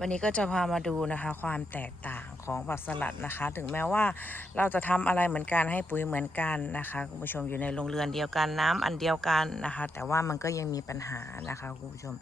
วันนี้ก็จะพามาดูนะคะ ความแตกต่างของผักสลัดนะคะ ถึงแม้ว่าเราจะทำอะไรเหมือนกันให้ปุ๋ยเหมือนกันนะคะคุณผู้ชมอยู่ในโรงเรือนเดียวกันน้ำอันเดียวกันนะคะ แต่ว่ามันก็ยังมีปัญหานะคะคุณผู้ชม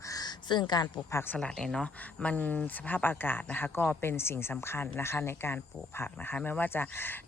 ซึ่งการปลูกผักสลัดเนี่ยเนาะมันสภาพอากาศนะคะ ก็เป็นสิ่งสำคัญนะคะในการปลูกผักนะคะ ไม่ว่าจะ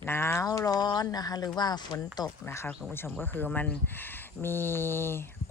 หนาวร้อนนะคะ หรือว่าฝนตกนะคะคุณผู้ชมก็คือมัน มี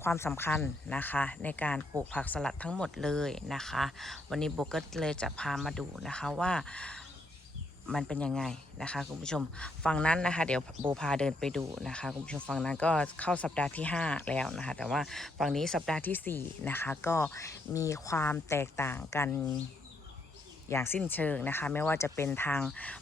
ความสำคัญนะคะในการปลูกผักสลัดทั้งหมดเลยนะคะ วันนี้โบก็เลยจะพามาดูนะคะว่ามันเป็นยังไงนะคะคุณผู้ชมฝั่งนั้นนะคะ เดี๋ยวโบพาเดินไปดูนะคะคุณผู้ชมฝั่งนั้นก็เข้าสัปดาห์ที่ 5 แล้วนะคะ แต่ว่าฝั่งนี้สัปดาห์ทีสี่4นะคะก็มีความแตกต่างกัน อย่างสิ้นเชิงนะคะ ไม่ว่าจะเป็นทาง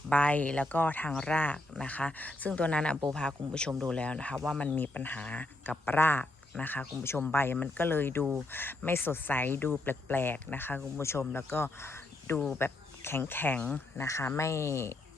ใบแล้วก็ทางรากนะคะ ซึ่งตัวนั้นอะโบพาคุณผู้ชมดูแล้วนะคะ ว่ามันมีปัญหากับรากนะคะคุณผู้ชมใบมันก็เลยดูไม่สดใสดูแปลกๆนะคะคุณผู้ชมแล้วก็ดูแบบแข็งๆนะคะไม่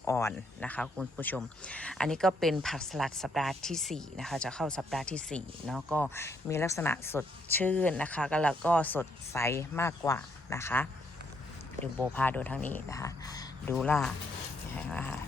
อ่อนนะคะคุณผู้ชม อันนี้ก็เป็นผักสลัดสัปดาห์ทีสี่4นะคะจะเข้าสัปดาห์ที่4เนาะก็มีลักษณะสดชื่นนะคะก็แล้วก็สดใสมากกว่านะคะ ดูโบพาดูทางนี้นะคะ ดูล่ากนะคะ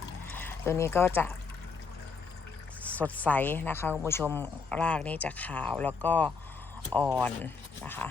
ตัวนี้ก็จะสดใสนะคะคุณผู้ชมรากนี่จะขาวแล้วก็อ่อนนะคะ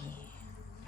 นี่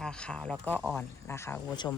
รากขาวแล้วก็อ่อนนะคะคุณผู้ชม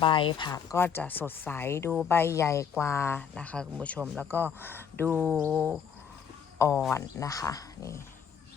ใบผักก็จะสดใสดูใบใหญ่กว่านะคะคุณผู้ชมแล้วก็ดูอ่อนนะคะนี่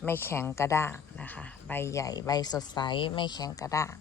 ไม่แข็งกระด้างนะคะ ใบใหญ่ใบสดใสไม่แข็งกระด้าง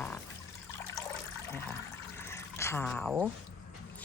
ลากนะคะขาว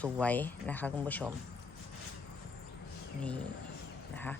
สวยนะคะคุณผู้ชม นี่นะคะ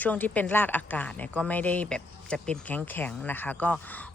ช่วงที่เป็นรากอากาศเนี่ยก็ไม่ได้แบบจะเป็นแข็งๆนะคะ ก็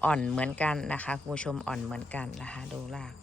อ่อนเหมือนกันนะคะคุณผู้ชมอ่อนเหมือนกันนะคะดูราก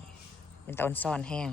เป็นต้นซ่อนแห้ง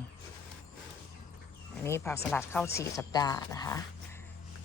อันนี้ผักสลัดเข้าสี่สัปดาห์นะคะ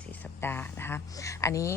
สี่สัปดาห์นะคะ อันนี้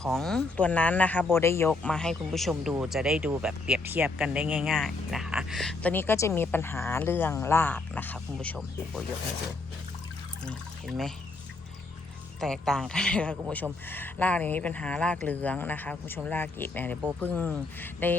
ของตัวนั้นนะคะโบได้ยกมาให้คุณผู้ชมดูจะได้ดูแบบเปรียบเทียบกันได้ง่าย ๆนะคะ ตัวนี้ก็จะมีปัญหาเรื่องรากนะคะ คุณผู้ชมโบยกให้ดูนี่เห็นไหม แตกต่างกันเลยค่ะคุณผู้ชมรากนี้เป็นหารากเหลืองนะคะคุณผู้ชมรากอีกเนี่ยเดี๋ยวโบเพิ่งได้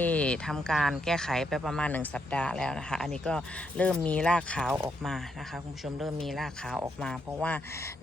ทำการแก้ไขไปประมาณหนึ่งสัปดาห์แล้วนะคะ อันนี้ก็เริ่มมีรากขาวออกมานะคะคุณผู้ชมเริ่มมีรากขาวออกมา เพราะว่า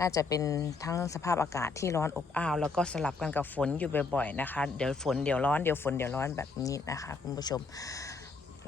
น่าจะเป็นทั้งสภาพอากาศที่ร้อนอบอ้าว แล้วก็สลับกันกับฝนอยู่บ่อยๆนะคะ เดี๋ยวฝนเดี๋ยวร้อนเดี๋ยวฝนเดี๋ยวร้อนแบบนี้นะคะคุณผู้ชม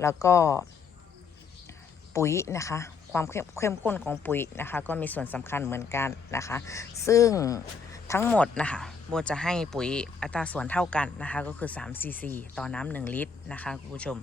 แล้วก็ปุ๋ยนะคะ ความเข้มข้นของปุ๋ยนะคะ ก็มีส่วนสำคัญเหมือนกันนะคะ ซึ่งทั้งหมดนะคะโบจะให้ปุ๋ยอัตราส่วนเท่ากันนะคะ ก็คือ3ซีซีต่อน้ำหนึ่งลิตรนะคะคุณผู้ชม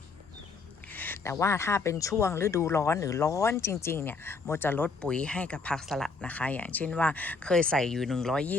แต่ว่าถ้าเป็นช่วงฤดูร้อนหรือร้อนจริง ๆ เนี่ยโมจะลดปุ๋ยให้กับผักสลัดนะคะ อย่างเช่นว่าเคยใส่อยู่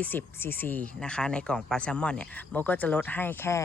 120ซีซีนะคะ ในกล่องปลาแซลมอนเนี่ยโมก็จะลดให้แค่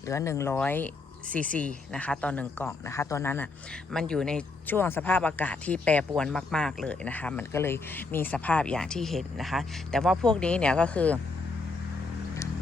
เหลือ 100 ซีซีนะคะต่อหนึ่งกล่องนะคะ ตัวนั้นอะมันอยู่ในช่วงสภาพอากาศที่แปรปรวนมากๆเลยนะคะ มันก็เลยมีสภาพอย่างที่เห็นนะคะ แต่ว่าพวกนี้เนี่ยก็คือ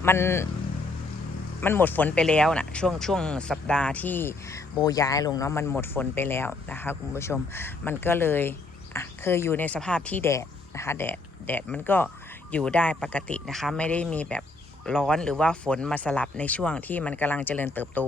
มันมันหมดฝนไปแล้วนะช่วงช่วงสัปดาห์ที่โบย้ายลงเนาะมันหมดฝนไปแล้วนะคะคุณผู้ชมมันก็เลยอะเคยอยู่ในสภาพที่แดดนะคะ แดดแดดมันก็อยู่ได้ปกตินะคะ ไม่ได้มีแบบ ร้อนหรือว่าฝนมาสลับในช่วงที่มันกำลังเจริญเติบโต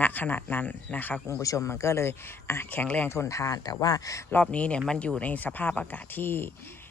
ณขนาดนั้นนะคะคุณผู้ชมมันก็เลยอะแข็งแรงทนทาน แต่ว่ารอบนี้เนี่ยมันอยู่ในสภาพอากาศที่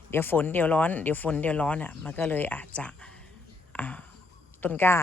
เดี๋ยวฝนเดี๋ยวร้อน เดี๋ยวฝนเดี๋ยวร้อนอะมันก็เลยอาจจะอ่าต้นกล้า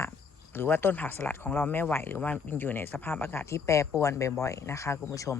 หรือว่าต้นผักสลัดของเราไม่ไหว หรือว่ามันอยู่ในสภาพอากาศที่แปรปรวนบ่อยๆนะคะคุณผู้ชม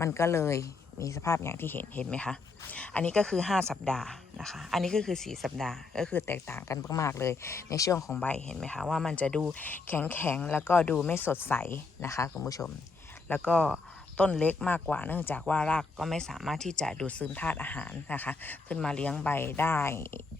มันก็เลยมีสภาพอย่างที่เห็นเห็นไหมคะ อันนี้ก็คือ 5 สัปดาห์นะคะ อันนี้ก็คือ 4 สัปดาห์ ก็คือแตกต่างกันมากๆเลย ในช่วงของใบเห็นไหมคะว่ามันจะดูแข็งๆแล้วก็ดูไม่สดใสนะคะคุณผู้ชม แล้วก็ต้นเล็กมากกว่าเนื่องจากว่ารากก็ไม่สามารถที่จะดูดซึมธาตุอาหารนะคะ ขึ้นมาเลี้ยงใบได้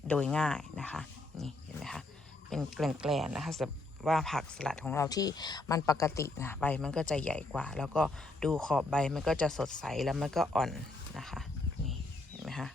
โดยง่ายนะคะนี่เห็นไหมคะเป็นแกลนๆนะคะสับ ว่าผักสลัดของเราที่มันปกตินะใบมันก็จะใหญ่กว่า แล้วก็ดูขอบใบมันก็จะสดใสแล้วมันก็อ่อนนะคะนี่เห็นไหมคะ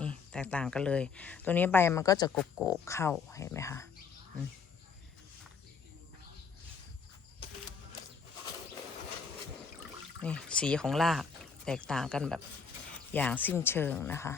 นี่แตกต่างกันเลย ตัวนี้ใบมันก็จะโกบเข้าเห็นไหมคะนี่สีของรากแตกต่างกันแบบอย่างสิ้นเชิงนะคะ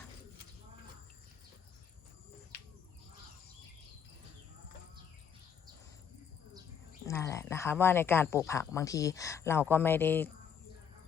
นั่นแหละนะคะว่าในการปลูกผักบางทีเราก็ไม่ได้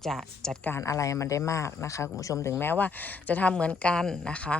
จะจัดการอะไรมันได้มากนะคะคุณผู้ชมถึงแม้ว่าจะทำเหมือนกันนะคะ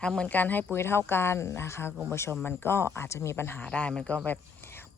ทำเหมือนกันให้ปุ๋ยเท่ากันนะคะคุณผู้ชมมันก็อาจจะมีปัญหาได้มันก็แบบ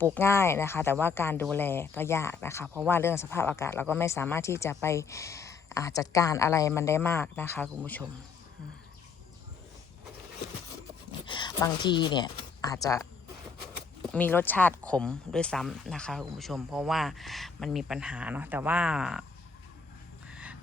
ปลูกง่ายนะคะ แต่ว่าการดูแลก็ยากนะคะ เพราะว่าเรื่องสภาพอากาศเราก็ไม่สามารถที่จะไปจัดการอะไรมันได้มากนะคะคุณผู้ชม บางทีเนี่ยอาจจะ มีรสชาติขมด้วยซ้ำนะคะคุณผู้ชม เพราะว่ามันมีปัญหาเนาะแต่ว่า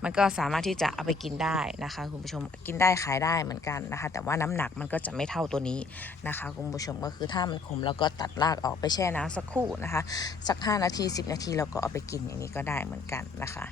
มันก็สามารถที่จะเอาไปกินได้นะคะคุณผู้ชมกินได้ขายได้เหมือนกันนะคะ แต่ว่าน้ำหนักมันก็จะไม่เท่าตัวนี้นะคะคุณผู้ชมก็คือถ้ามันขมเราก็ตัดรากออกไปแช่น้ำสักครู่นะคะ สัก 5 นาที 10 นาทีเราก็เอาไปกินอย่างนี้ก็ได้เหมือนกันนะคะ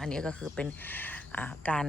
อันนี้ก็คือเป็นการ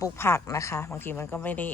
ปลูกผักนะคะ บางทีมันก็ไม่ได้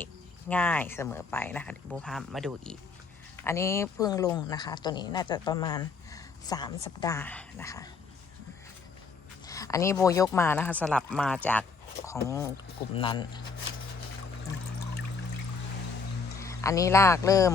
ง่ายเสมอไปนะคะเดี๋ยวโบพามาดูอีก อันนี้เพิ่งลงนะคะ ตัวนี้น่าจะประมาณ 3 สัปดาห์นะคะ อันนี้โบยกมานะคะสลับมาจากของกลุ่มนั้น อันนี้รากเริ่ม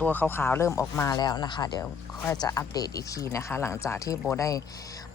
ตัวขาวๆเริ่มออกมาแล้วนะคะ เดี๋ยวค่อยจะอัปเดตอีกทีนะคะ หลังจากที่โบได้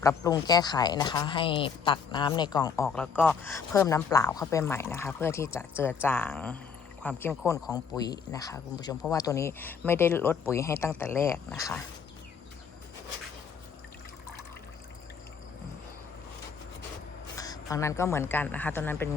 ปรับปรุงแก้ไขนะคะ ให้ตักน้ำในกล่องออกแล้วก็เพิ่มน้ำเปล่าเข้าไปใหม่นะคะ เพื่อที่จะเจือจางความเข้มข้นของปุ๋ยนะคะคุณผู้ชมเพราะว่าตัวนี้ไม่ได้ลดปุ๋ยให้ตั้งแต่แรกนะคะฝั่งนั้นก็เหมือนกันนะคะตอนนั้นเป็น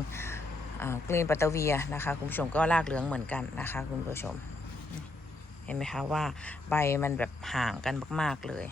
กรีนปัตเตเวียนะคะคุณผู้ชมก็รากเหลืองเหมือนกันนะคะคุณผู้ชม เห็นไหมคะว่าใบมันแบบห่างกันมาก ๆ เลย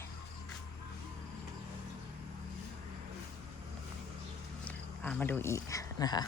อามาดูอีกนะคะ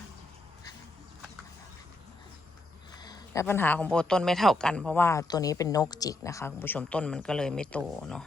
และปัญหาของโบต้นไม่เท่ากัน เพราะว่าตัวนี้เป็นนกจิกนะคะคุณผู้ชมต้นมันก็เลยไม่โตเนาะ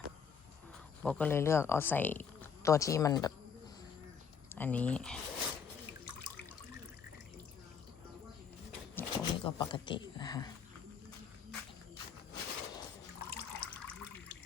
โบก็เลยเลือกเอาใส่ตัวที่มันแบบ อันนี้นี่ยพวกนี้ก็ปกตินะคะ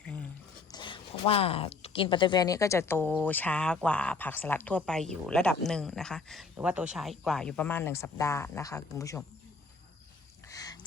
อืมเพราะ ว่ากินปัตเตอร์เวียนี้ก็จะโตช้ากว่าผักสลัดทั่วไปอยู่ระดับหนึ่งนะคะ หรือว่าโตช้ากว่าอยู่ประมาณหนึ่งสัปดาห์นะคะคุณผู้ชม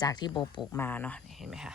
จากที่โบปลูกมาเนาะเห็นไหมคะ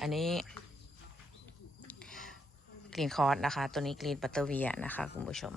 อันนี้กรีนคอร์สนะคะ ตัวนี้กรีนปัตเตอร์เวียนะคะคุณผู้ชม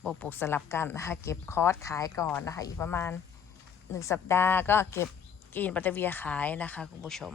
โบปลูกสลับกันนะคะ เก็บคอร์สขายก่อนนะคะ อีกประมาณหนึ่งสัปดาห์ก็เก็บกรีนปัตเตอร์เวียขายนะคะคุณผู้ชม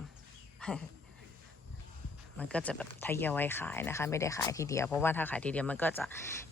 มันก็จะแบบทยอยขายนะคะ ไม่ได้ขายทีเดียว เพราะว่าถ้าขายทีเดียวมันก็จะ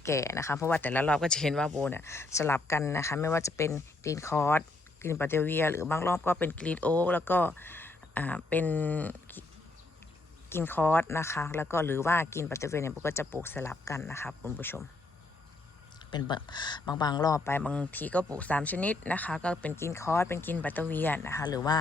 แก่นะคะ เพราะว่าแต่ละรอบก็จะเห็นว่าโบเนี่ยสลับกันนะคะ ไม่ว่าจะเป็นกรีนคอร์สกรีนปัตเตเวีย หรือบางรอบก็เป็นกรีนโอ๊กแล้วก็อ่าเป็นกินคอร์สนะคะ แล้วก็หรือว่ากินปัตเตอร์เวียเนี่ยก็จะปลูกสลับกันนะคะคุณผู้ชม เป็นแบบบางบางรอบไปบางทีก็ปลูกสามชนิดนะคะ ก็เป็นกินคอร์สเป็นกินปัตเตอร์เวียนะคะ หรือว่า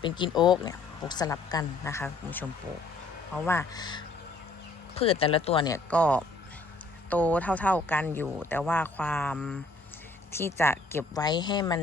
เป็นกินโอ๊กเนี่ย ปลูกสลับกันนะคะคุณผู้ชมปลูก เพราะว่าพืชแต่ละตัวเนี่ยก็โตเท่าๆกันอยู่ แต่ว่าความที่จะเก็บไว้ให้มัน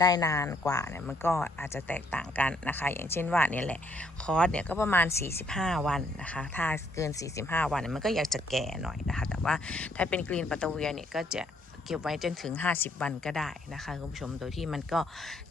ได้นานกว่าเนี่ยมันก็อาจจะแตกต่างกันนะคะ อย่างเช่นว่าเนี่ยแหละคอร์สเนี่ยก็ประมาณ 45 วันนะคะ ถ้าเกิน 45 วันเนี่ยมันก็อยากจะแก่หน่อยนะคะ แต่ว่าถ้าเป็นกรีนปัตเตอร์เวียเนี่ยก็จะ เก็บไว้จนถึง 50 วันก็ได้นะคะคุณผู้ชม โดยที่มันก็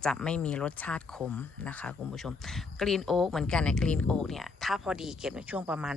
จะไม่มีรสชาติขมนะคะคุณผู้ชม กรีนโอ๊กเหมือนกันเนี่ยกรีนโอ๊กเนี่ย ถ้าพอดีเก็บในช่วงประมาณ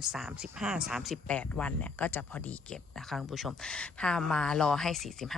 35-38 วันเนี่ยก็จะพอดีเก็บนะคะคุณผู้ชม ถ้ามารอให้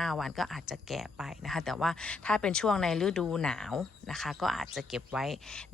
45 วันก็อาจจะแก่ไปนะคะ แต่ว่าถ้าเป็นช่วงในฤดูหนาวนะคะ ก็อาจจะเก็บไว้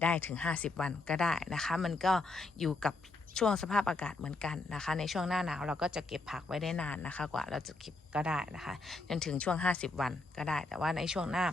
ได้ถึง 50 วันก็ได้นะคะ มันก็อยู่กับ ช่วงสภาพอากาศเหมือนกันนะคะ ในช่วงหน้าหนาวเราก็จะเก็บผักไว้ได้นานนะคะ กว่าเราจะเก็บก็ได้นะคะจนถึงช่วง 50 วันก็ได้ แต่ว่าในช่วงหน้า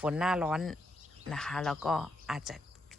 ฝนหน้าร้อนนะคะแล้วก็อาจจะ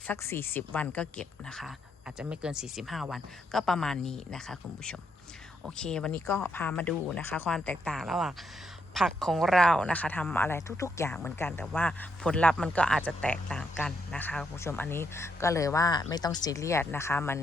สัก 40 วันก็เก็บนะคะ อาจจะไม่เกิน 45 วันก็ประมาณนี้นะคะคุณผู้ชม โอเค วันนี้ก็พามาดูนะคะ ความแตกต่างระหว่างผักของเรานะคะทำอะไรทุก ๆ อย่างเหมือนกัน แต่ว่าผลลัพธ์มันก็อาจจะแตกต่างกันนะคะคุณผู้ชมอันนี้ก็เลยว่าไม่ต้องซีเรียสนะคะมัน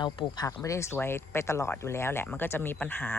เราปลูกผักไม่ได้สวยไปตลอดอยู่แล้วแหละ มันก็จะมีปัญหา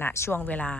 ณช่วงเวลา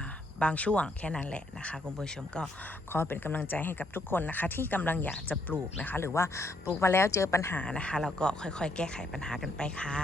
บางช่วงแค่นั้นแหละนะคะคุณผู้ชมก็ขอเป็นกำลังใจให้กับทุกคนนะคะ ที่กำลังอยากจะปลูกนะคะ หรือว่าปลูกมาแล้วเจอปัญหานะคะเราก็ค่อยๆ แก้ไขปัญหากันไปค่ะ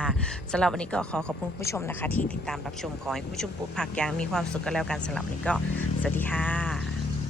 สำหรับวันนี้ก็ขอขอบคุณคุณผู้ชมนะคะ ที่ติดตามรับชมขอให้คุณผู้ชมปลูกผักอย่างมีความสุขกันแล้วกันสำหรับวันนี้ก็สวัสดีค่ะ